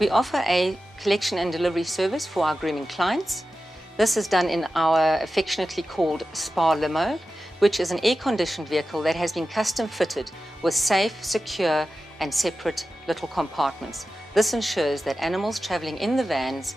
We offer a collection and delivery service for our grooming clients. This is done in our affectionately called Spa Limo, which is an air-conditioned vehicle that has been custom fitted with safe, secure and separate little compartments. This ensures that animals travelling in the vans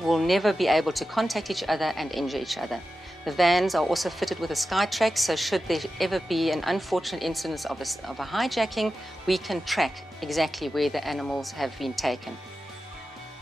will never be able to contact each other and injure each other. The vans are also fitted with a Skytrax, so should there ever be an unfortunate incident of a, of a hijacking, we can track exactly where the animals have been taken.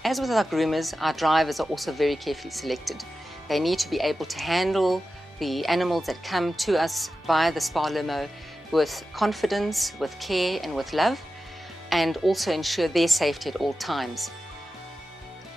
As with our groomers, our drivers are also very carefully selected. They need to be able to handle the animals that come to us via the spa limo with confidence, with care and with love, and also ensure their safety at all times.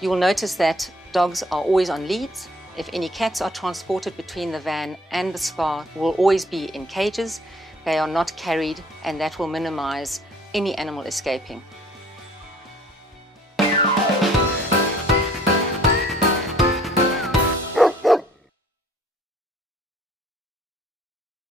You will notice that dogs are always on leads. If any cats are transported between the van and the spa, will always be in cages. They are not carried and that will minimize any animal escaping.